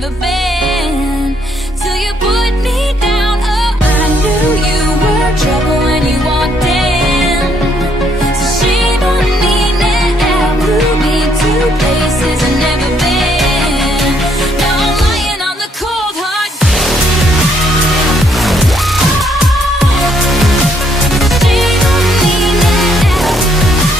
never been.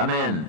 Come in.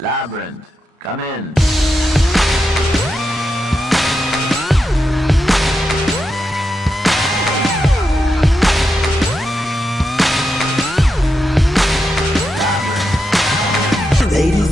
Labrinth, come in.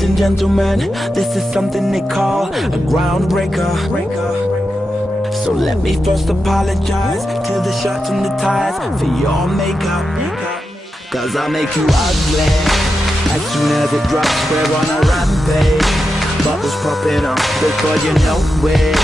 And gentlemen, this is something they call a groundbreaker. So let me first apologize to the shirts and the ties for your makeup. Cause I make you ugly. As soon as it drops, we're on a rampage. Bubbles popping up before you know it.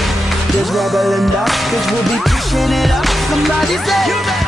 There's rubble dust, cause we'll be pushing it up. Somebody say,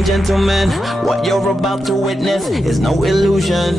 and gentlemen, what you're about to witness is no illusion.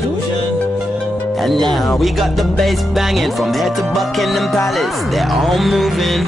And now we got the bass banging from head to Buckingham Palace. They're all moving.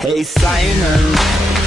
Hey Simon,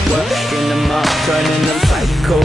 working them up, turning them psycho.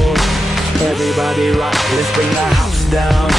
Everybody rock, let's bring the house down.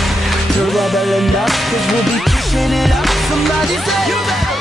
To and up, cause we'll be pushing it up. Somebody say, You better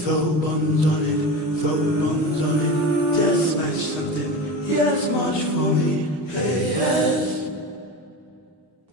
throw bombs on it, throw bombs on it. Just smash something, yes, march for me. Hey, yes.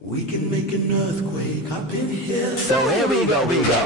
We can make an earthquake up in here. So here we go, we go.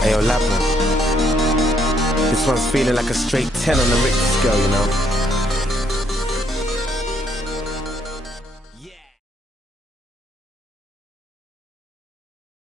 Hey, Labrinth. This one's feeling like a straight 10 on the Richter scale, you know?